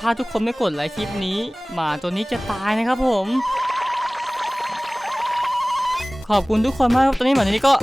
ถ้าทุกคนไม่กดไลค์คลิปนี้หมาตัวนี้จะตายนะครับผม ขอบคุณทุกคนมากครับตอนนี้หมาตัวนี้ก็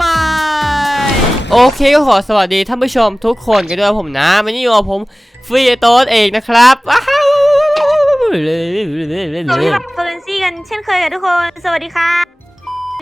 บายโอเคก็ขอสวัสดีท่านผู้ชมทุกคนกันด้วยผมนะวันนี้อยู่กับผมฟรีโต้เองนะครับว้าวสวัสดีครับโฟเรนซี่กันเช่นเคยค่ะทุกคน สวัสดีค่ะ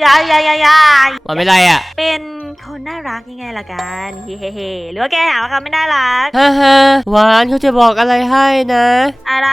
ยายายายามาไม่ไรอะ เป็น คนน่ารักยังไงล่ะกันเฮ้เฮ้เฮ้หรือว่าแกหาว่าเขาไม่น่ารัก ฮ่าฮ่าหวานเขาจะบอกอะไรให้นะ อะไร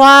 ว่า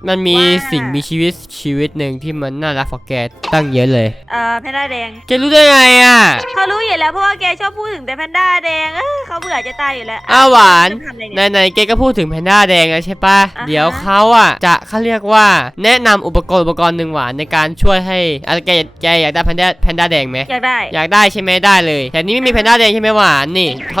มันมีว่า สิ่งมีชีวิตชีวิตหนึ่งที่มันน่ารักกว่าแกตั้งเยอะเลย เอ่อแพนด้าแดงแกรู้ได้ไงอะ เขารู้อยู่แล้วเพราะว่าแกชอบพูดถึงแต่แพนด้าแดงเออเขาเบื่อจะตายอยู่แล้วอ้าวหวานทำอะไรในเนี่ยในๆแกก็พูดถึงแพนด้าแดงแล้วใช่ปะอ่าฮะ เดี๋ยวเขาอะจะเขาเรียกว่าแนะนำอุปกรณ์อุปกรณ์หนึ่งหวานในการช่วยให้อะไรแกแกอยากได้แพนด้าแพนด้าแดงไหมอยากได้ อยากได้ใช่ไหมได้เลยแต่นี่ไม่มีแพนด้าแดงใช่ไหมหวานนี่เขา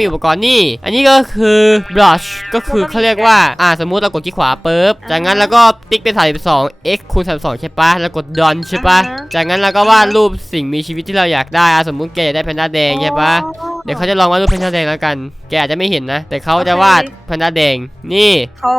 มีอุปกรณ์นี่ อันนี้ก็คือ brush ก็คือเขาเรียกว่าอ่าสมมุติเรากดที่ขวาปุ๊บจากนั้นเราก็ติ๊กเป็น32 x คูณ32ใช่ปะแล้วกด done ใช่ปะอ่าฮะจากนั้นเราก็วาดรูปสิ่งมีชีวิตที่เราอยากได้อะสมมุติแกอยากได้แพนด้าแดงใช่ปะอ๋อเดี๋ยวเขาจะลองวาดรูปแพนด้าแดงแล้วกัน แกอาจจะไม่เห็นนะ แต่เขาจะโอเควาดแพนด้าแดง นี่เขา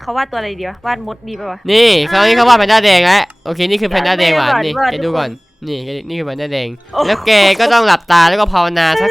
เขาวาดตัวอะไรดีวะ วาดมดดีป่าวะ นี่คราวนี้เขาวาดแพนด้าแดงแล้ว โอเค นี่คือแพนด้าแดงหวานวาดนี่วาดแกดูทุกคนก่อน นี่แกนี่คือแพนด้าแดงโอ้แล้วแกก็ต้องหลับตาแล้วก็ภาวนาสัก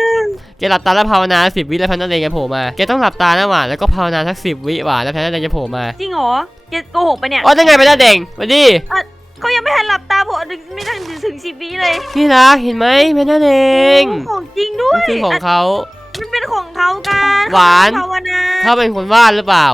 แกหลับตาแล้วภาวนาสิบวิแล้วแพนด้าแดงจะโผล่มาแกต้องหลับตานะหวานแล้วก็ภาวนาสักสิบวิหวานแล้วแพนด้าแดงจะโผล่มาจริงเหรอแกโกหกไปะเนี่ยอ๋อได้ไงแพนด้าแดงมาดิเขายังไม่ทันหลับตาผมไม่ทันถึงสิบวิเลยที่รักเห็นไหมแพนด้าแดงโอ้ของจริงด้วมันยคือของเขามันเป็นของเขาการหวานเขภาวนาเขาเป็นคนวาดหรือเปล่า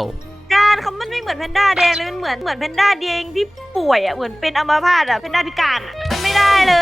การเขามันไม่เหมือนแพนด้าแดงเลยมันเหมือนเหมือนแพนด้าแดงที่ป่วยอะเหมือนเป็นอัมพาตอะแพนด้าพิการอะมัน ไม่ได้เล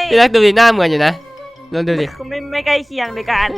ยที่รักดูดิหน้าเหมือนอยู่นะลองดูดิ คือไม่ไม่ใกล้เคียงเลยการ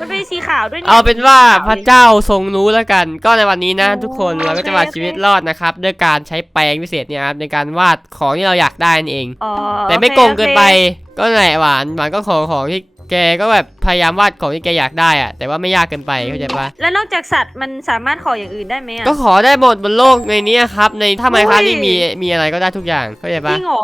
มันเป็นสีขาวด้วยยเอาเป็นว่าพระเจ้าทรงรู้แล้วกัน ก็ในวันนี้นะ ทุกคนเราก็จะมาชีวิตรอดนะครับด้วยการใช้แปรงพิเศษเนี่ยครับในการวาดของที่เราอยากได้นั่นเอง อ๋อแต่ไม่โอคโกงเกินไปโอคก็นั่นแหละหวานหวานก็ขอของที่ แกก็แบบพยายามวาดของที่แกอยากได้อะแต่ว่าไม่ยากเกินไปเข้าใจปะแล้วนอกจากสัตว์มันสามารถขออย่างอื่นได้ไหมอะก็ขอได้หมดบนโลกในนี้ครับ ในถ้าไมค์ครับอุ้ยนี่มีมีอะไรก็ได้ทุกอย่างเข้าใจจปะริงเหรอ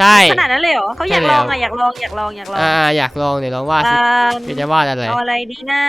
ใช่ขนาดนั้นเลยเหรอเขาอยากใช่ลแล้วองอะอยากลองอยากลองอยากลองอ่าอยากลองเดี๋ยวลองวาดสิอ่าแกจะวาดอะไรเอาอะไรดีนะ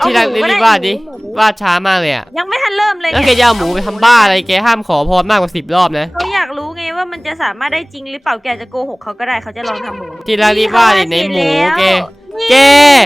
ที่รักเอหมูรีบก็วาดดิหมูหมูวาดช้ามากเลยอะยังไม่ทันเริ่มเลยแล้วเนี่ยแกจะเอาหมูไปทำบ้าอะไรแกห้ามขอพรมากกว่าสิบรอบนะเขาอยากรู้ไงว่ามันจะสามารถได้จริงหรือเปล่าแกจะโกหกเขาก็ได้เขาจะลองทำหมูที่รักรีบวาดดิในหมูแก แก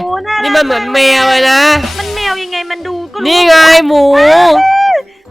หมูารันี่มันเหมือนแมวเลยนะ มันแมวยังไงมันดูก็รู้นี่ไงหมู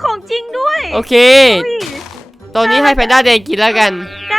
ของจริงด้วยโอเค อุ้ยตอนนี้ให้แพนด้าแดงกินแล้วกัน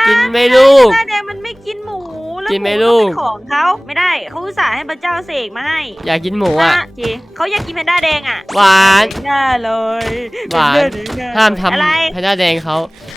ากินไหมลูกหน้าแดงมันไม่กินหมูแล้วกินไหมหลูก เป็นของเขาไม่ได้เขาอุตส่าห์ให้พระเจ้าเสกมาให้อยากกินหมูอะโอเคเขาอยากกินแพนด้าแดงอะหวานหน้าเลยหวานเป็เรื่องง่ยห้ามทอะไรำแพนด้าแดงเขา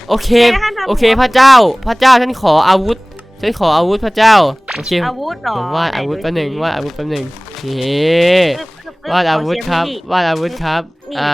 โอเค แกห้ามทำ โอเคพระเจ้า พระเจ้าฉันขออาวุธ ฉันขออาวุธพระเจ้า โอเค อาวุธเหรอผมวาดอาวุธไแป๊บหนึ่งสิวาดอาวุธแป๊บหนึ่งเฮ้ปึ๊บปึ๊บปึ๊บวาดอาวุธครับเขียนไว้วาดอาวุธครับนี่อ่า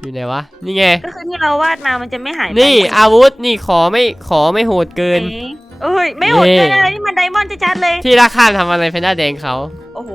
อยู่ไหนวะ นี่ไง ก็คือที่เราวาดมา มันจะไม่หายไปนี่อาวุธ นี่ขอไม่ ขอไม่โหดเกินเอ๊ะเอ้ย ไม่โหดเย่เกินอะไรนี่มันไดมอนด์ชัดๆเลย ที่ราคาทำอะไรแพนด้าแดงเขา โอ้โห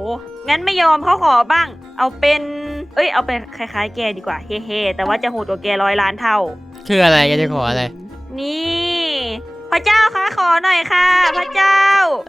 งั้นไม่ยอมเขาขอบ้าง เอาเป็น เอ้ย เอาเป็นคล้ายๆ แกดีกว่า เฮ้ๆแต่ว่าจะโหดกว่าแกร้อยล้านเท่า คืออะไรแกจะขออะไร นี่ พระเจ้าคะขอหน่อยค่ะ พระเจ้า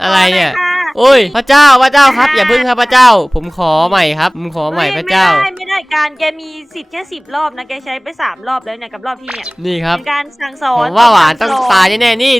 อะไรเนี่ย ขหค่ะโอ้ย พระเจ้าพระเจ้าครับ อย่าพึ่งครับพระเจ้า ผมขอใหม่ครับผมขอใหม่ฮ้ยพระเจ้า ไม่ได้ไม่ได้การแกมีสิทธิ์แค่สิบรอบนะแกใช้ไปสามรอบแล้วเนี่ยกับรอบที่เนี่ยนี่ครับเป็นการสั่งสอผนมว่าหวานต้องสั่สตายแน่ๆนี่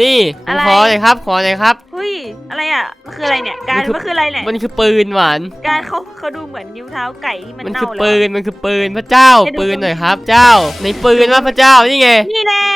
นี่ผมอะไร ขอเลยครับ ขอเลยครับ เฮ้ย อะไรอะ มันคืออะไรเนี่ย การมันคือ มันคืออะไรเนี่ย มันคือปืนหวาน การเขาเขาดูเหมือนนิ้วเท้าไก่ที่มันมันเน่าคือแล้วปืนมันคือปืนพระเจ้าจะดู ปืนหน่อยครับ เจ้า ในปืนว่าพระเจ้า นี่ไง นี่แน่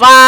หวา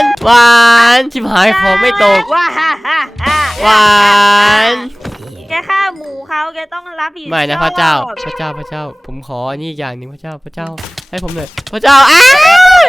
น หวาน ชิบหายของไม่ตก ว้าฮ่าฮ่าฮ่าหวาน แกฆ่าหมูเขาแกต้องรับผิดไม่นะชพอบระเจ้า พระเจ้า พระเจ้า ผมขออันนี้อีกอย่างหนึ่งพระเจ้า พระเจ้า ให้ผมเลยพระเจ้าอ้าว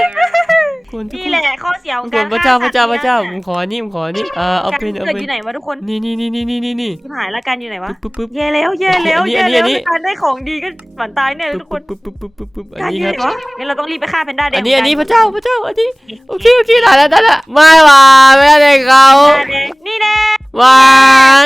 คุณทุกนี่คนแหละข้อเสียขทุองกคกานรพระเจ้าพระเจ้าพฆ่ระเจ้าสัตว์ผนี่มขออันนี้ผมขออันนี้เออเอาการปืนเอาเกิดปือนยู่ไหนวะทุกคนนี่นี่นี่นี่นี่นี่นี่ชิบหายละกันอยู่ไหนวะ ปึ๊บปึ๊บปึ๊บ เย่แล้วเย่แล้วอันนี้เย่อันนี้แล้วอันนี้ การได้ของดีก็ฝันตายแน่เลยทุกคนปึ๊บปึ๊บปึ๊บปึ๊บปึ๊บปึ๊บอัการนอนี้ยู่คไหนรับ วะงั้นเราต้องรีบไปฆ่าแพนด้าแดงอันนี้อันนี้พกัระเจ้าพระเจ้าอันนี้โอเคโอเคได้แล้วได้แล้วไม่หวานไม่ได้เลยเขาแพนด้าแดงนี่แน่หวา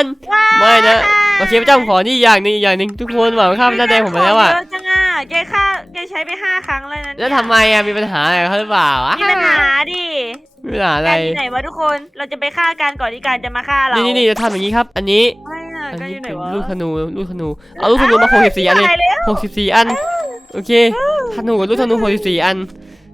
นว้าไม่นะโอเคพระเจ้าผมขอนี่อีกอย่างหนึงอีกอย่างหนึงทุกคนหวานข้ามหน้าแดงผมมาแล้วอะขเยอะจังอะ แกฆ่าแกใช้ไปห้าครั้งแล้วนะเนี่ยแล้วทำไมอะมีปัญหาอะไรกับเขาหรือเปล่าอะมีปัญหาดิมีปัญหาอะไร การอยู่ไหนวะทุกคน เราจะไปฆ่ากันก่อนที่การจะมาฆ่าเรานี่นี่นี่นี่จะทำอย่างนี้ครับ อันนี้ ไม่อะอันการอนี้ยู่ไหนเป็นวะ ลูกธนูลูกธนู เอาลูกธนูมา64อันเลยตายแล้ว64อัน โอเค ธนูกับลูกธนู64อัน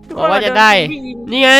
ทุกบคอกนว่าจะโนได้ยิงนี่ไง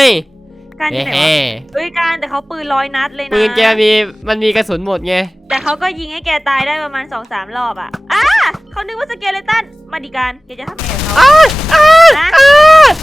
การอยู่ไหนวะเฮ้เฮ้ยการแต่เขาปืนร้อยนัดเลยนะปืนแกมีมันมีกระสุนหมดไงแต่เขาก็ยิงให้แกตายได้ประมาณสองสามรอบอะอ้าเขานึกว่าสเกเลตันมาดิการแกจะทำไงกับเขาอ้าอ้านะอ้า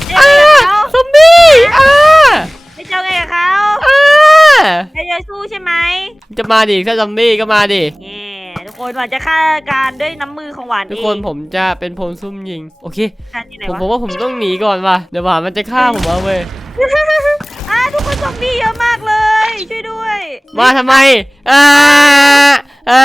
จะทำไงกับเขาซอมบี้อ้าจะเจ้าไงกับเขาอ้าแกจะสู้ใช่ไหมจะมาดิถ้าซอมบี้ก็มาดิแง่ทุกคนหวานจะฆ่าการด้วยน้ำมือของหวานทุกเองคนผมจะเป็นพลซุ่มยิง โอเคการอยู่ไหนผมวะผมว่าผมต้องหนีก่อนว่ะเดี๋ยวหวานมันจะฆ่าผมเอาเว้ยอ่าทุกคน ซอมบี้เยอะมากเลย ช่วยด้วย มาทำไมอ่าอ่า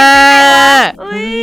เอ้ย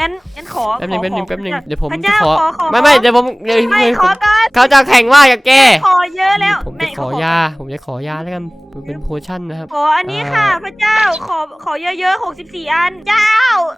งั้นงั้นขอแป๊บหนึงขอแป๊บหนึงขอแป๊บหนึงพระเดี๋ยวผมพระจะเจ้าขอขอขอไม่ไม่เดี๋ยวผมเดี๋ยวไม่เดี๋ยวขอการเขาจะแข่งว่ากับแกขอเยอะแล้วผมจะไม่ขอยา ผมจะขอยาแล้วกันมันเป็นโพชั่นนะครับ ขออันนี้ค่ะ พระเจ้าขอขอเยอะๆ64 อัน เจ้า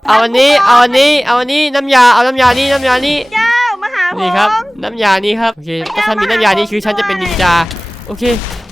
เอาอันนี้เอาอันนี้เอาอันนี้น้ำยาเอาน้ำยานี่น้ำยานี่เจ้ามาหาผม นี่ครับน้ำยานี่ครับโอเคพระถ้าเจ้าฉันมีน้ำยานี่คือฉันจะเป็นนินจาโอเค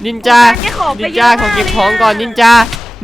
นินจาแกขอไปนินเยจาอะขอเก็บมากของก่อนเลยะนินจา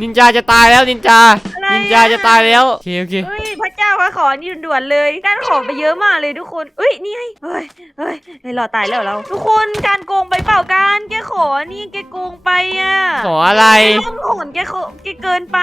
นินจาจะตายแล้วนินจา อะไรนินจาจะตายแล้วโอเคโอเค เฮ้ยพระเจ้าก็ขอนี่ด่วนๆเลยการขอไปเยอะมากเลยทุกคนเอ้ยนี่ไงเฮ้ยเฮ้ยเฮ้ยรอตายแล้วเรา ทุกคนการโกงไปเปล่าการแกขอนี่แกโกงไปอะขออะไร ล่องหนแกขอแกเกินไป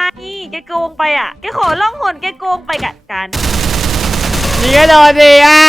แกโกงไปอะแกขอล่องหนแกโกงไปกัดกันนี่ก็โดนดิอ่า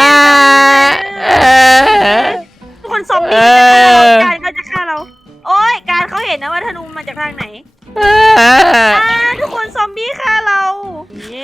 อ่าเออทุก คนซอมบี้เอจะฆ่าเราอการเขาจะฆ่าเรา โอ้ยการเขาเห็นนะว่าธนูมาจากทางไหนอ่าอ่าทุกคนซอมบี้ฆ่าเราเย้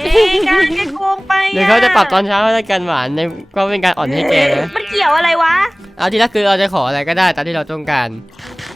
การแกโกงไปอเดี๋ยวเขาจะปรับตอนเช้าแล้วกันหวานในก็เป็นการอ่อนให้แกนะมันเกี่ยวอะไรวะ เอาทีละคือเราจะขออะไรก็ได้ตามที่เราต้องการ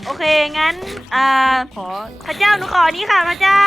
โอเคงั้นอ่าขอพระเจ้าหนูขอนี้ค่ะพระเจ้า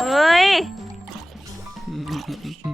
เอ้ย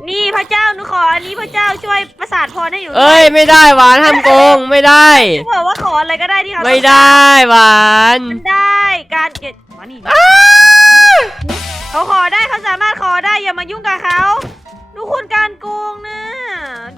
นี่พระเจ้าหนูขออันนี้พระเจ้าช่วยประสาทพรให้อยู่เอ้ยไม่ได้หวานห้ามโกงไม่ได้เขาบอก ว่าขออะไรก็ได้ที่เขาไม่ต้องไดการ้หวานมันได้การเก็บมานี่เขาขอได้เขาสามารถขอได้อย่ามายุ่งกับเขาดูคนการโกงนะ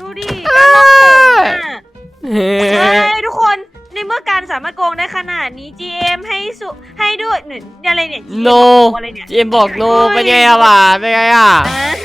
ดูดิการลงโกงนะเฮ้เฮ้ยยทุกคนในเมื่อการสามารถโกงได้ขนาดนี้ GM ให้สุให้ด้วยหนึ่งอะไรเนี่ย GM โนบอกอะไรเนี่ยเจมบอกโนเป็นไงอะหวานเป็นไงอะ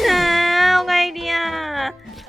อ้าวไงเดีย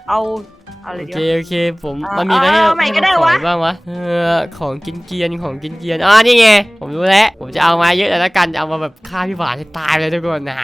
เอาเอาเลยโอเดีเคยวโอเค ผมเอามันมีอะไรให้เอาใหม่ก็ได้ให้วะขอบ้างวะเออของกินเกรียนของกินเกรียนอ่านี่ไงผมรู้แล้วผมจะเอามาเยอะเลยละกันจะเอามาแบบฆ่าพี่หวานให้ตายเลยทุกคนนะ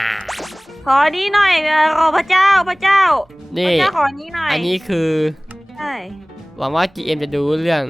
ขอนี้หน่อยเออขอพระเจ้าพระเจ้าพนี่ระเจ้าขอนี้หน่อยอันนี้คือใช่หวังว่า GM จะดูเรื่อง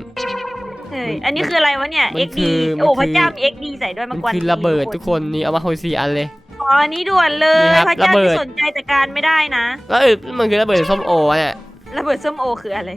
เฮ้ยอันนี้คืออะไรวะเนี่ย มัน XD คือโอ้มันคือพระเจ้ามี XD ใส่ด้วยมัมานกวนคือระเบิดทุกคนนี่เอามาโฮสี่อันเลย ขออันนี้ด่วนเลนี่ยครับพระเจ้าระเบิด ที่สนใจแต่การไม่ได้นะแล้วเออมันคือระเบิดส้มโอเนี่ย ระเบิดส้มโอคืออะไร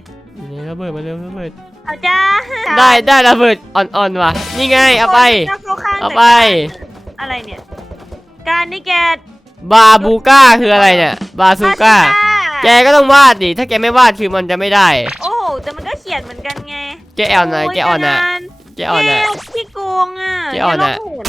นี่ระเบิดมาเร็วระเบิดพระเจ้าได้ได้ระเบิดอ่อนๆว่ะ นี่ไงเอาไปพระเจ้าเข้าข้างเอาแต่ไป อะไรเนี่ย การนี่แกบาบูก้าคืออะไรเนี่ย บาซูก้า แกก็ต้องวาดดิ ถ้าแกไม่วาดคือมันจะไม่ได้ โอ้โห แต่มันก็เขียนเหมือนกันไง แกอ่อนนะแกอ่อนนะโยแกอ่อนนะแกพี่โกงอะแกอ่อนน่ะแกลงหุ่น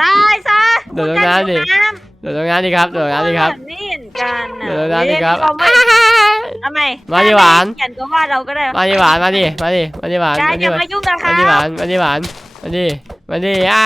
ตายซะเดี๋ยวนะดิคุณกันอยู่เดี๋ยวตรงนั้นดิครับเดี๋ยวตรงนั้นดิครับ ไม่เห็นกันน่ะเดี๋ยวนะดิครับ เอาไม่เอาไม่มาดิหวาน เขียนก็ว่าเราก็ได้มาดิหวานมาดิมาดิมาดิหวานการมาอดิย่าหวานมายุ่งกับมาเขาดิหวานมาดิหวานมาดิมาดิอ่า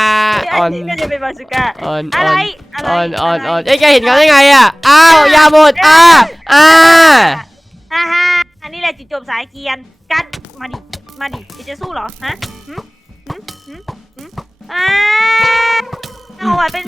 อัอ่อนนนี้ก็จะเป็นบาสุก้าอ่อนอะอ่ไรอนอะไรอ่อนอ่อนอ่อนะไรเอ้ยแกเห็นกันได้ไงอะอ้าวยาหมดอ่าอ่าฮ่าฮ่าอันนี้แหละจุดจบสายเกรียน กัด มาดิ มาดิแกจะสู้เหรอ ฮะหึหึหึหึอ่าเอาไว้เป็น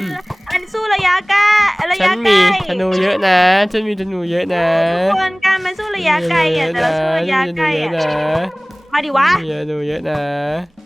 อันสู้ระยะใกล้ระฉัยะนใกมีล้ธนูเยอะนะ ฉันมีธนูเยอะนะทุกคนการมันสู้ระยะไกลอะแต่เราสู้ระยะใกล้เยอะอะนะมาดิวะมีธนูเยอะนะ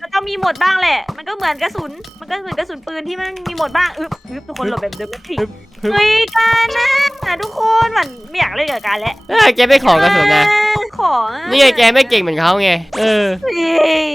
ก็ต้องมีหมดบ้างแหละ มันก็เหมือนกระสุน มันก็เหมือนกระสุนปืนที่มันมีหมดบ้างอึ๊บอึ๊บทุกคนหลบแบบเดิมไม่ผิดฮึบฮึบเฮ้ยการนะทุกคนมันไม่อยากเล่นกับการแล้วเอ้ยแกไม่ขอกระสุนนะขอนี่ไงแกไม่เก่งเหมือนเขาไง เออเฮ้ย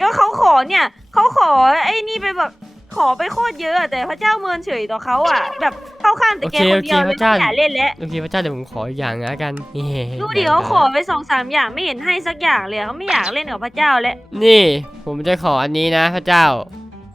ก็เขาขอเนี่ยเขาขอไอ้นี่ไปแบบ ขอไปโคตรเยอะอะแต่พระเจ้าเมินเฉยต่อเขาอะ แบบเข้าข้างแต่แกโอเคคนเดียวโอเคเลพยระเจ้า ไม่อยากเล่นแล้วโอเคพระเจ้าเดี๋ยวผมขออีกอย่างนะกันนี่ดูดิเขาขอไปสองสามอย่างไม่เห็นให้สักอย่างเลยเขาไม่อยากเล่นกับพระเจ้าแล้วนี่ ผมจะขออันนี้นะ พระเจ้า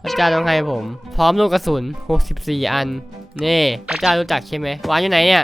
พระเจ้าต้องให้ผม พร้อมลูกกระสุน64อัน นี่ พระเจ้ารู้จักใช่ไหมวานอยู่ไหนเนี่ย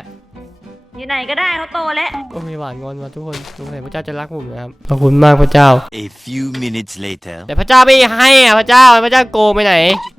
อยู่ไหนก็ได้เขาโตแล้วโอ้ยหวานงอนมาทุกคนสงสัยพระเจ้าจะรักผมนะครับขอบคุณมากพระเจ้า A few minutes later. แต่พระเจ้าไม่ให้อะพระเจ้าพระเจ้าโกงไปไหน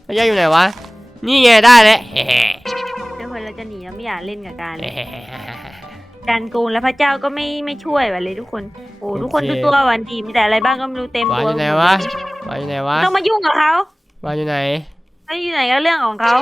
พระเจ้าอยู่ไหนวะนี่ไงได้แล้วแฮ่เดี๋ยวคนเราจะหนีเราไม่อยากเล่นกับการเลยแฮ่การโกงแล้วพระเจ้าก็ไม่ไม่ช่วยว่ะเลยทุกคนโอ้ทุกคนโอเคดูตัวหวันดีมีแต่อะไรบ้างก็ไม่รู้เต็มหวานตัวอยู่ไหนวะหวานอยู่ไหนวะไม่ต้องมายุ่งกับเขาหวานอยู่ไหนเขาอยู่ไหนก็เรื่องของเขา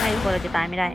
ไม่ทุกคนเราจะตายไม่ได้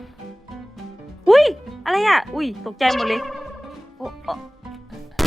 อุ้ย อะไรอะ อุ้ย ตกใจหมดเลย โอ้โอ้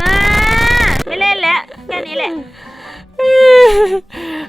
อ่าไม่เล่นแล้วแค่นี้แหละ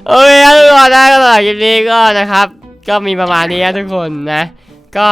โอเคครับทุกคนนะก็สำหรับคลิปนี้ก็นะครับ ก็มีประมาณนี้นะทุกคนนะ ก็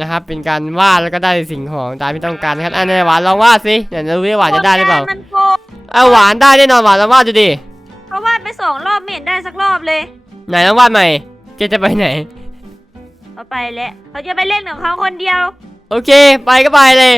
นะครับเป็นการวาดแล้วก็ได้สิ่งของตามที่ต้องการนะครับอันนี้หวานลองวาดสิเดี๋ยวจะรู้ว่าหวานจะได้หรือเปล่ามันโกงเอาหวานได้แน่นอนหวานลองวาดดูดิเขาวาดไปสองรอบไม่เห็นได้สักรอบเลย ไหนลองวาดใหม่เกจะไปไหน เขาไปแล้วเขาจะไปเล่นของเขาคนเดียว โอเค ไปก็ไปเลย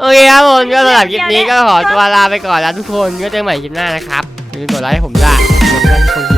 โอเคครับผมก็สำหรับคลิปนี้ก็ขอตัวลาไปก่อนแล้วทุกคนก็เจอกันใหม่คลิปหน้านะครับอย่าลืมกดไลค์ให้ผมด้วย